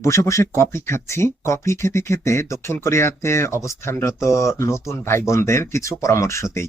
বসে বসে কফি খাচ্ছি। কফি খেতে খেতে দক্ষিণ কোরিয়াতে অবস্থানরত নতুন ভাই বোনদের কিছু পরামর্শ দেই।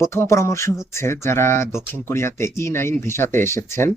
প্রথম পরামর্শ হচ্ছে, যারা দক্ষিণ কোরিয়াতে ই নাইন ভিসাতে এসেছেন,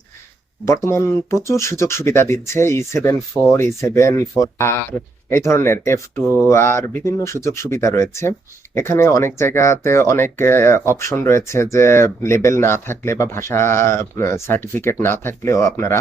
বর্তমান প্রচুর সুযোগ সুবিধা দিচ্ছে E seven four E seven four আর এই ধরনের এফ টু আর বিভিন্ন সুযোগ সুবিধা রয়েছে। এখানে অনেক জায়গাতে অনেক অপশন রয়েছে যে লেবেল না থাকলে বা ভাষা সার্টিফিকেট না থাকলেও আপনারা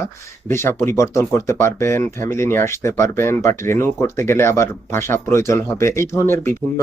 ভিসা পরিবর্তন করতে পারবেন ফ্যামিলি নিয়ে আসতে পারবেন বাট রিনিউ করতে গেলে আবার ভাষা প্রয়োজন হবে। এই ধরনের বিভিন্ন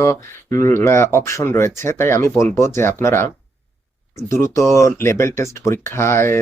অপশন রয়েছে। তাই আমি বলব যে আপনারা দ্রুত লেভেল টেস্ট পরীক্ষায়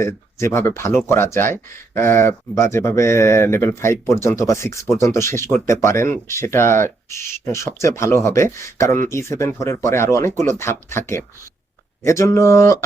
যেভাবে ভালো করা যায় বা যেভাবে লেভেল ফাইভ পর্যন্ত বা সিক্স পর্যন্ত শেষ করতে পারেন, সেটা সবচেয়ে ভালো হবে। কারণ ই সেভেন ফোরের পরে আরও অনেকগুলো ধাপ থাকে। এজন্য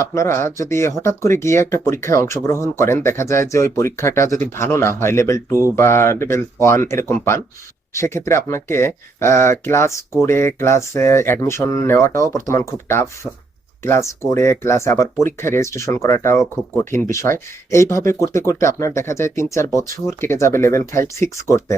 আপনারা যদি হঠাৎ করে গিয়ে একটা পরীক্ষায় অংশগ্রহণ করেন, দেখা যায় যে ওই পরীক্ষাটা যদি ভালো না হয় লেভেল টু বা লেভেল ওয়ান এরকম পান, সেক্ষেত্রে আপনাকে ক্লাস করে ক্লাসে অ্যাডমিশন নেওয়াটাও বর্তমান খুব টাফ ক্লাস করে ক্লাসে আবার পরীক্ষা রেজিস্ট্রেশন করাটাও খুব কঠিন বিষয়। এইভাবে করতে করতে আপনার দেখা যায় তিন চার বছর কেটে যাবে লেভেল ফাইভ সিক্স করতে।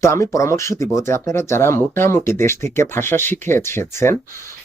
তো আমি পরামর্শ দিব যে আপনারা যারা মোটামুটি দেশ থেকে ভাষা শিখে এসেছেন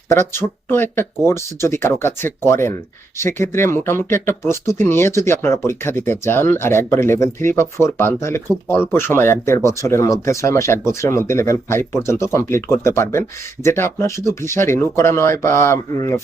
তারা ছোট্ট একটা কোর্স যদি কারও কাছে করেন, সেক্ষেত্রে মোটামুটি একটা প্রস্তুতি নিয়ে যদি আপনারা পরীক্ষা দিতে যান আর একবারে লেভেল থ্রি বা ফোর পান, তাহলে খুব অল্প সময়, এক দেড় বছরের মধ্যে, ছয় মাস, এক বছরের মধ্যে লেভেল ফাইভ পর্যন্ত কমপ্লিট করতে পারবেন। যেটা আপনার শুধু ভিসা রিনিউ করা নয় বা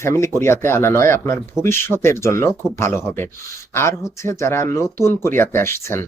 ফ্যামিলি কোরিয়াতে আনা নয়, আপনার ভবিষ্যতের জন্য খুব ভালো হবে। আর হচ্ছে যারা নতুন কোরিয়াতে আসছেন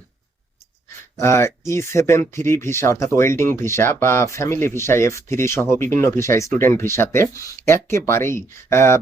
ই সেভেন থ্রি ভিসা অর্থাৎ ওয়েল্ডিং ভিসা বা ফ্যামিলি ভিসা এফ থ্রি সহ বিভিন্ন ভিসা স্টুডেন্ট ভিসাতে একেবারেই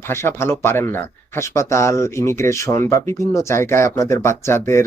ভাষা ভালো পারেন না। হাসপাতাল ইমিগ্রেশন বা বিভিন্ন জায়গায় আপনাদের বাচ্চাদের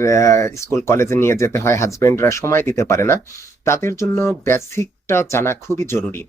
স্কুল কলেজে নিয়ে যেতে হয় হাজবেন্ডরা সময় দিতে পারে না। তাদের জন্য বেসিকটা জানা খুবই জরুরি।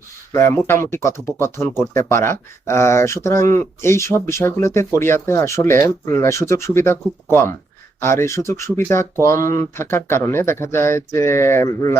মোটামুটি কথোপকথন করতে পারা। সুতরাং এই সব বিষয়গুলোতে কোরিয়াতে আসলে সুযোগ সুবিধা খুব কম। আর এই সুযোগ সুবিধা কম থাকার কারণে দেখা যায় যে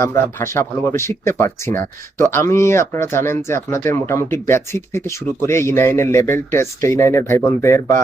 আমরা ভাষা ভালোভাবে শিখতে পারছি না। তো আমি, আপনারা জানেন যে আপনাদের মোটামুটি বেসিক থেকে শুরু করে ই নাইনের লেভেল টেস্ট ই নাইনের ভাই বোনদের বা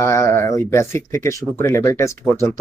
ওই বেসিক থেকে শুরু করে লেভেল টেস্ট পর্যন্ত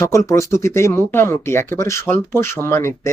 সকল প্রস্তুতিতেই মোটামুটি একেবারে স্বল্প সম্মানিতে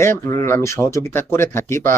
আমি সহযোগিতা করে থাকি বা,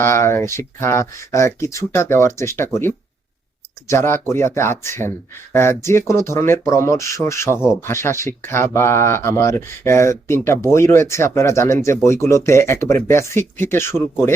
শিক্ষা কিছুটা দেওয়ার চেষ্টা করি। যারা কোরিয়াতে আছেন যে কোনো ধরনের পরামর্শ সহ ভাষা, শিক্ষা বা আমার তিনটা বই রয়েছে, আপনারা জানেন যে বইগুলোতে একেবারে বেসিক থেকে শুরু করে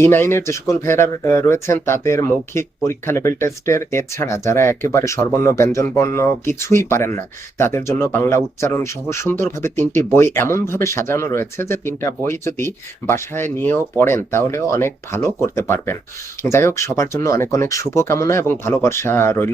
এই নাইনের যে সকল ভাইয়েরা রয়েছেন, তাদের মৌখিক পরীক্ষা লেভেল টেস্টের এছাড়া যারা একেবারে স্বরবর্ণ ব্যঞ্জন বর্ণ কিছুই পারেন না, তাদের জন্য বাংলা উচ্চারণ সহ সুন্দরভাবে তিনটি বই এমনভাবে সাজানো রয়েছে যে তিনটা বই যদি বাসায় নিয়েও পড়েন, তাহলেও অনেক ভালো করতে পারবেন। যাই হোক, সবার জন্য অনেক অনেক শুভকামনা এবং ভালোবাসা রইল।